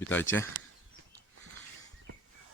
Witajcie.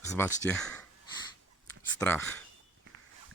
Zobaczcie. Strach.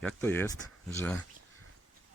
Jak to jest, że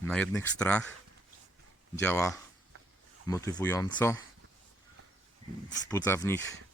na jednych strach działa motywująco, wzbudza w nich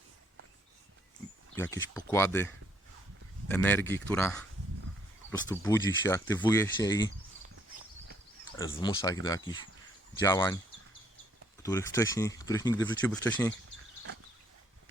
jakieś pokłady energii, która po prostu budzi się, aktywuje się i zmusza ich do jakichś działań, których wcześniej, których nigdy w życiu by wcześniej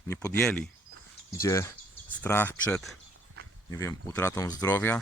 nie podjęli, gdzie strach przed, nie wiem, utratą zdrowia,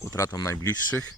utratą najbliższych,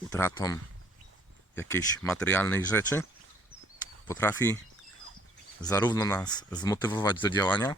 utratą jakiejś materialnej rzeczy potrafi zarówno nas zmotywować do działania,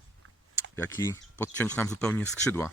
jak i podciąć nam zupełnie skrzydła.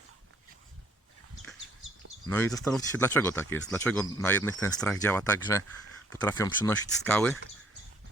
No i zastanówcie się, dlaczego tak jest. Dlaczego na jednych ten strach działa tak, że potrafią przynosić skały,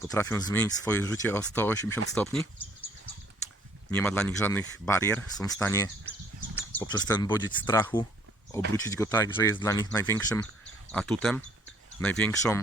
potrafią zmienić swoje życie o 180 stopni. Nie ma dla nich żadnych barier. Są w stanie poprzez ten bodziec strachu obrócić go tak, że jest dla nich największym atutem, największą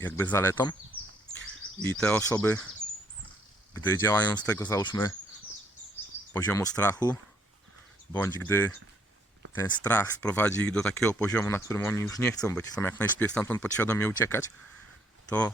jakby zaletą. I te osoby, gdy działają z tego załóżmy poziomu strachu, bądź gdy ten strach sprowadzi ich do takiego poziomu, na którym oni już nie chcą być, chcą jak najszybciej stamtąd podświadomie uciekać, to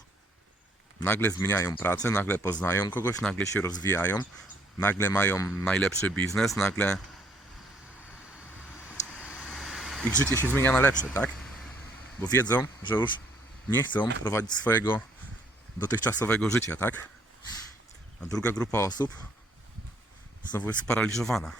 nagle zmieniają pracę, nagle poznają kogoś, nagle się rozwijają, nagle mają najlepszy biznes, nagle ich życie się zmienia na lepsze, tak? Bo wiedzą, że już nie chcą prowadzić swojego dotychczasowego życia, tak? A druga grupa osób znowu jest sparaliżowana.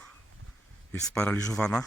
Jest sparaliżowana,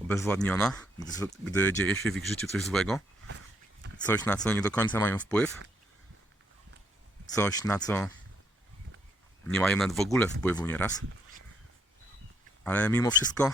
obezwładniona, gdy, gdy dzieje się w ich życiu coś złego, coś na co nie do końca mają wpływ, coś na co nie mają nawet w ogóle wpływu nieraz, ale mimo wszystko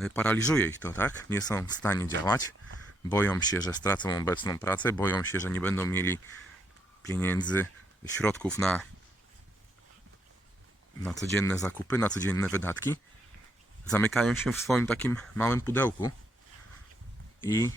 y, paraliżuje ich to, tak? Nie są w stanie działać, boją się, że stracą obecną pracę, boją się, że nie będą mieli pieniędzy, środków na, na codzienne zakupy, na codzienne wydatki. Zamykają się w swoim takim małym pudełku i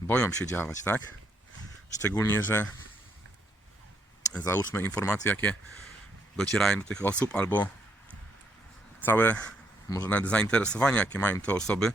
boją się działać, tak? Szczególnie, że załóżmy informacje, jakie docierają do tych osób, albo całe, może nawet zainteresowania, jakie mają te osoby,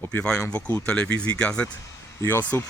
opiewają wokół telewizji, gazet i osób,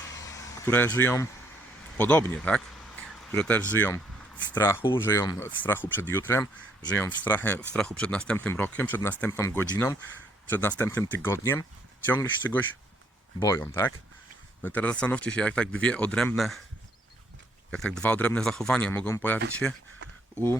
które żyją podobnie, tak? Które też żyją w strachu, żyją w strachu przed jutrem, żyją w, strachie, w strachu przed następnym rokiem, przed następną godziną, przed następnym tygodniem. Ciągle się czegoś boją, tak? No i teraz zastanówcie się, jak tak dwie odrębne, jak tak dwa odrębne zachowania mogą pojawić się u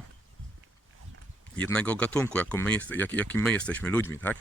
jednego gatunku, jaką my jest, jak, jakim my jesteśmy ludźmi, tak?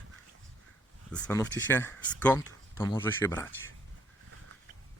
Zastanówcie się, skąd to może się brać.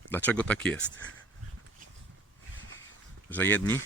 Dlaczego tak jest? Że jedni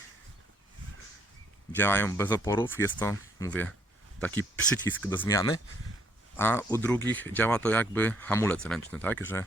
działają bez oporów, jest to, mówię, taki przycisk do zmiany, a u drugich działa to jakby hamulec ręczny, tak? Że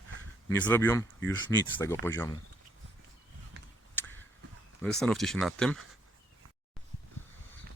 nie zrobią już nic z tego poziomu. No zastanówcie się nad tym.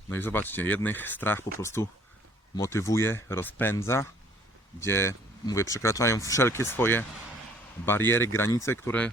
No i zobaczcie, jednych strach po prostu motywuje, rozpędza, gdzie, mówię, przekraczają wszelkie swoje bariery, granice, które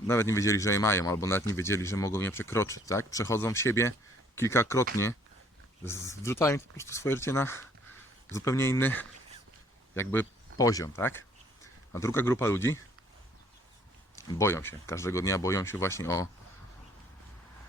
nawet nie wiedzieli, że je mają, albo nawet nie wiedzieli, że mogą je przekroczyć, tak? Przechodzą siebie kilkakrotnie, wrzucają po prostu swoje życie na zupełnie inny jakby poziom, tak? A druga grupa ludzi boją się, każdego dnia boją się właśnie o,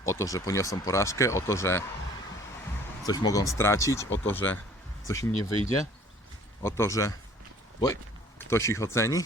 o to, że poniosą porażkę, o to, że coś mogą stracić, o to, że coś im nie wyjdzie, o to, że oj, ktoś ich oceni.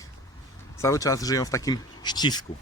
Cały czas żyją w takim ścisku.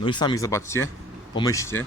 No i sami zobaczcie, pomyślcie,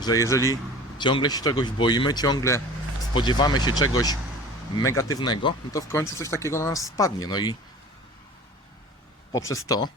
że jeżeli ciągle się czegoś boimy, ciągle spodziewamy się czegoś negatywnego, no to w końcu coś takiego na nas spadnie. No i poprzez to,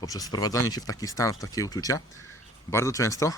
poprzez wprowadzanie się w taki stan, w takie uczucia, bardzo często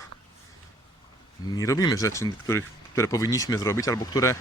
nie robimy rzeczy, których, które powinniśmy zrobić, albo które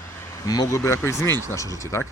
mogłyby jakoś zmienić nasze życie, tak?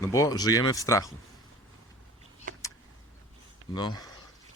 No bo żyjemy w strachu. No,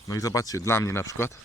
no i zobaczcie, dla mnie na przykład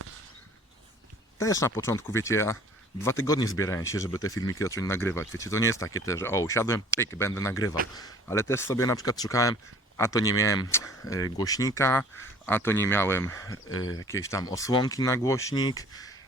też na początku, wiecie, ja dwa tygodnie zbierałem się, żeby te filmiki zacząć nagrywać. Wiecie, to nie jest takie też, że o, usiadłem, pyk, będę nagrywał. Ale też sobie na przykład szukałem, a to nie miałem y, głośnika, a to nie miałem y, jakiejś tam osłonki na głośnik,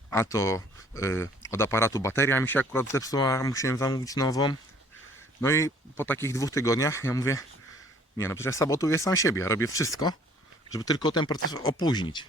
a to y, od aparatu bateria mi się akurat zepsuła, musiałem zamówić nową. No i po takich dwóch tygodniach ja mówię, nie no, przecież sabotuję sam siebie, ja robię wszystko, żeby tylko ten proces opóźnić.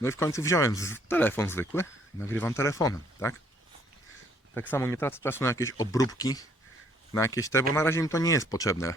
No i w końcu wziąłem telefon zwykły i nagrywam telefonem, tak? Tak samo nie tracę czasu na jakieś obróbki, na jakieś te, bo na razie mi to nie jest potrzebne.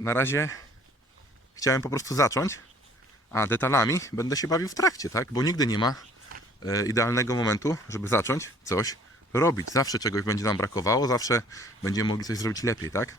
Na razie chciałem po prostu zacząć, a detalami będę się bawił w trakcie, tak? Bo nigdy nie ma e, idealnego momentu, żeby zacząć coś robić. Zawsze czegoś będzie nam brakowało, zawsze będziemy mogli coś zrobić lepiej, tak?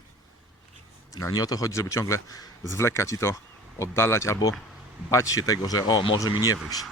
No, nie o to chodzi, żeby ciągle zwlekać i to oddalać albo bać się tego, że o, może mi nie wyjść.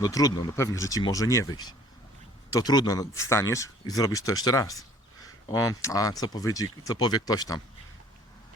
No trudno, no pewnie, że ci może nie wyjść. To trudno, no, wstaniesz i zrobisz to jeszcze raz. O, a co, powiedzi, co powie ktoś tam?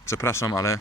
Przepraszam, ale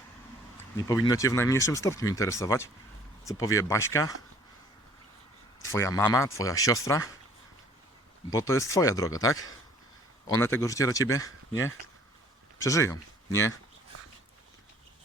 nie powinno cię w najmniejszym stopniu interesować, co powie Baśka, twoja mama, twoja siostra, bo to jest twoja droga, tak? One tego życia dla ciebie nie przeżyją, nie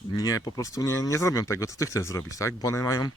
nie po prostu nie, nie zrobią tego, co ty chcesz zrobić, tak? Bo one mają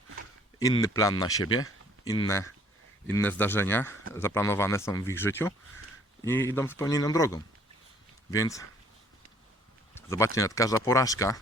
inny plan na siebie, inne, inne zdarzenia zaplanowane są w ich życiu i idą zupełnie inną drogą. Więc zobaczcie, nawet każda porażka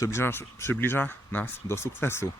przybliża, przybliża nas do sukcesu.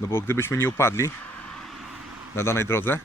No bo gdybyśmy nie upadli na danej drodze,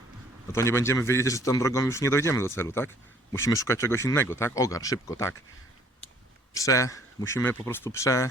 no to nie będziemy wiedzieć, że tą drogą już nie dojdziemy do celu, tak? Musimy szukać czegoś innego, tak? Ogar, szybko, tak prze, musimy po prostu prze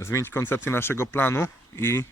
zmienić koncepcję naszego planu i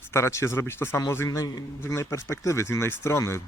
starać się zrobić to samo z innej, z innej perspektywy, z innej strony.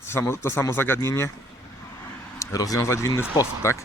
To samo, to samo zagadnienie rozwiązać w inny sposób, tak?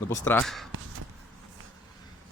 No bo strach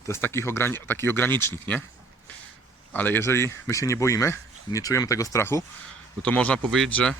to jest taki, ograni taki ogranicznik, nie? Ale jeżeli my się nie boimy, nie czujemy tego strachu, no to można powiedzieć, że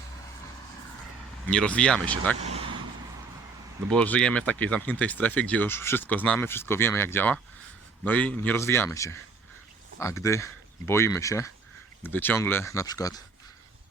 nie rozwijamy się, tak? No bo żyjemy w takiej zamkniętej strefie, gdzie już wszystko znamy, wszystko wiemy jak działa, no i nie rozwijamy się. A gdy boimy się, gdy ciągle na przykład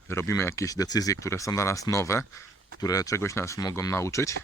robimy jakieś decyzje, które są dla nas nowe, które czegoś nas mogą nauczyć,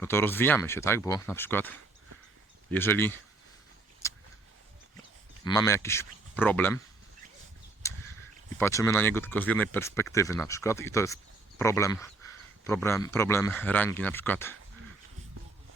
no to rozwijamy się, tak? Bo na przykład jeżeli mamy jakiś problem i patrzymy na niego tylko z jednej perspektywy na przykład i to jest problem problem, problem rangi na przykład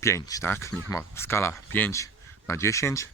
5, tak? Niech ma skala 5 na 10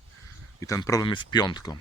i ten problem jest piątką.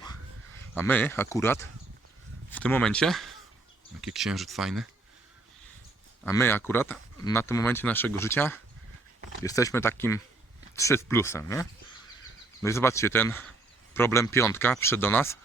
A my akurat w tym momencie, jaki księżyc fajny, a my akurat na tym momencie naszego życia jesteśmy takim 3 z plusem, nie? No i zobaczcie, ten problem piątka przyszedł do nas,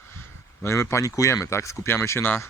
no i my panikujemy, tak? Skupiamy się na,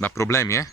na problemie,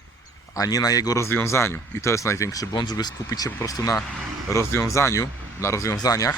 a nie na jego rozwiązaniu. I to jest największy błąd, żeby skupić się po prostu na rozwiązaniu, na rozwiązaniach,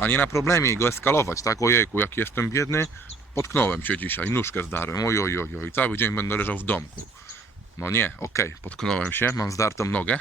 a nie na problemie i go eskalować, tak? Ojejku, jak jestem biedny, potknąłem się dzisiaj, nóżkę zdarłem, oj, oj, oj, oj, cały dzień będę leżał w domku. No nie, okej, potknąłem się, mam zdartą nogę,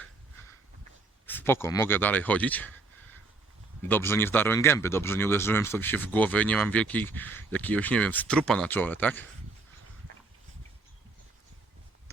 spoko, mogę dalej chodzić. Dobrze nie zdarłem gęby, dobrze nie uderzyłem sobie się w głowę, nie mam wielkiej, jakiegoś, nie wiem, strupa na czole, tak?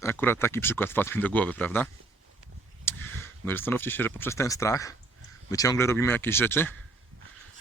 akurat taki przykład wpadł mi do głowy, prawda? No i zastanówcie się, że poprzez ten strach my ciągle robimy jakieś rzeczy,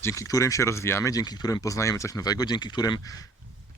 dzięki którym się rozwijamy, dzięki którym poznajemy coś nowego, dzięki którym,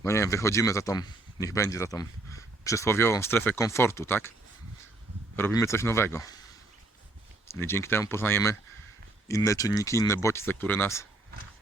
no nie wiem, wychodzimy za tą, niech będzie za tą przysłowiową strefę komfortu, tak? Robimy coś nowego. I dzięki temu poznajemy inne czynniki, inne bodźce, które nas,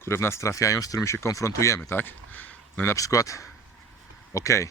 które w nas trafiają, z którymi się konfrontujemy, tak? No i na przykład, okej,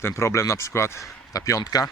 ten problem na przykład ta piątka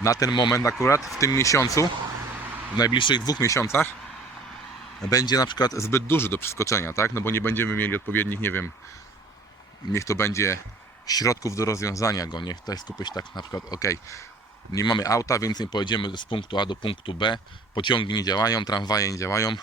na ten moment akurat w tym miesiącu w najbliższych dwóch miesiącach będzie na przykład zbyt duży do przeskoczenia, tak? No bo nie będziemy mieli odpowiednich, nie wiem, niech to będzie środków do rozwiązania go, niech tutaj skupię się tak na przykład, ok, nie mamy auta, więc nie pojedziemy z punktu A do punktu B, pociągi nie działają, tramwaje nie działają,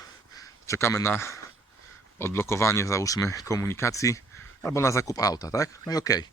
czekamy na odblokowanie, załóżmy, komunikacji albo na zakup auta, tak? No i okej,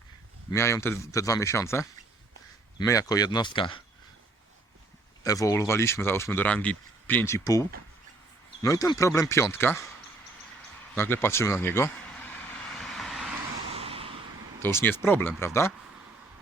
mijają te, te dwa miesiące, my jako jednostka ewoluowaliśmy, załóżmy, do rangi 5,5. No i ten problem piątka, nagle patrzymy na niego, to już nie jest problem, prawda?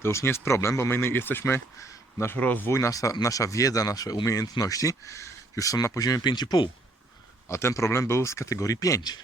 To już nie jest problem, bo my jesteśmy, nasz rozwój, nasza, nasza wiedza, nasze umiejętności już są na poziomie 5,5. A ten problem był z kategorii 5.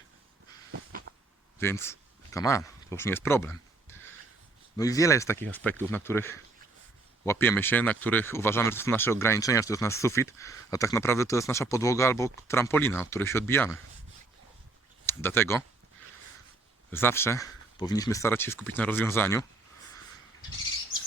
Więc, come on, to już nie jest problem. No i wiele jest takich aspektów, na których łapiemy się, na których uważamy, że to są nasze ograniczenia, że to jest nasz sufit, a tak naprawdę to jest nasza podłoga albo trampolina, od której się odbijamy. Dlatego zawsze powinniśmy starać się skupić na rozwiązaniu.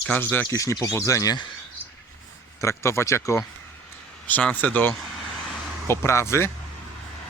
Każde jakieś niepowodzenie traktować jako szansę do poprawy,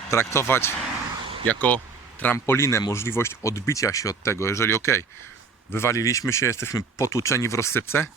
traktować jako trampolinę, możliwość odbicia się od tego, jeżeli ok, wywaliliśmy się, jesteśmy potłuczeni w rozsypce,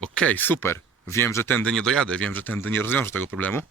ok, super, wiem, że tędy nie dojadę, wiem, że tędy nie rozwiążę tego problemu,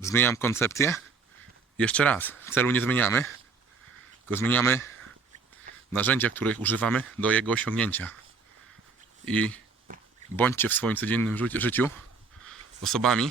zmieniam koncepcję, jeszcze raz, celu nie zmieniamy, tylko zmieniamy narzędzia, których używamy do jego osiągnięcia. I bądźcie w swoim codziennym ży- życiu osobami,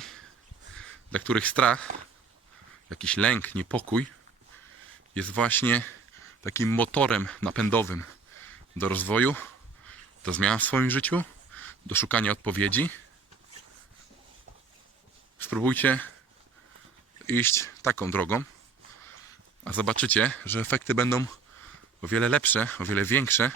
dla których strach, jakiś lęk, niepokój jest właśnie takim motorem napędowym do rozwoju, do zmian w swoim życiu, do szukania odpowiedzi. Spróbujcie iść taką drogą, a zobaczycie, że efekty będą o wiele lepsze, o wiele większe,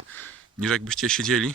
niż jakbyście siedzieli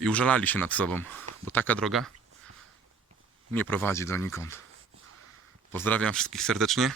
i użalali się nad sobą, bo taka droga nie prowadzi donikąd. Pozdrawiam wszystkich serdecznie.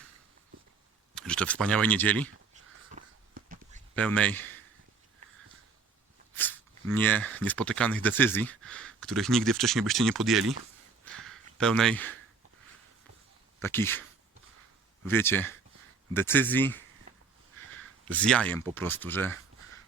Życzę wspaniałej niedzieli, pełnej nie, niespotykanych decyzji, których nigdy wcześniej byście nie podjęli, pełnej takich, wiecie, decyzji z jajem po prostu, że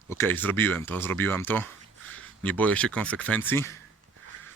okej, zrobiłem to, zrobiłam to, nie boję się konsekwencji,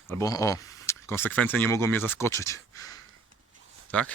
albo o, konsekwencje nie mogą mnie zaskoczyć, tak?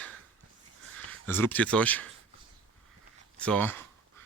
Zróbcie coś, co,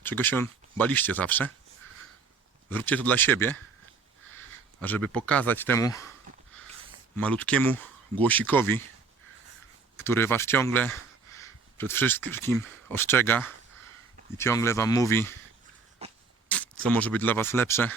czego się baliście zawsze. Zróbcie to dla siebie, a żeby pokazać temu malutkiemu głosikowi, który was ciągle przed wszystkim ostrzega i ciągle wam mówi, co może być dla was lepsze,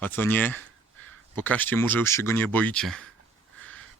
a co nie. Pokażcie mu, że już się go nie boicie.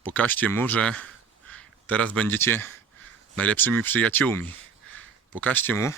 Pokażcie mu, że teraz będziecie najlepszymi przyjaciółmi. Pokażcie mu,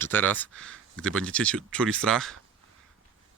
że teraz, gdy będziecie czuli strach,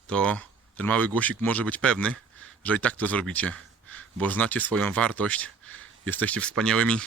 to ten mały głosik może być pewny, że i tak to zrobicie, bo znacie swoją wartość, jesteście wspaniałymi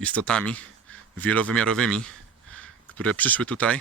istotami wielowymiarowymi, które przyszły tutaj,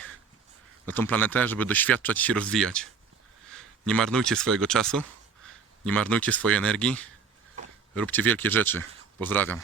na tą planetę, żeby doświadczać i się rozwijać. Nie marnujcie swojego czasu, nie marnujcie swojej energii, róbcie wielkie rzeczy. Pozdrawiam.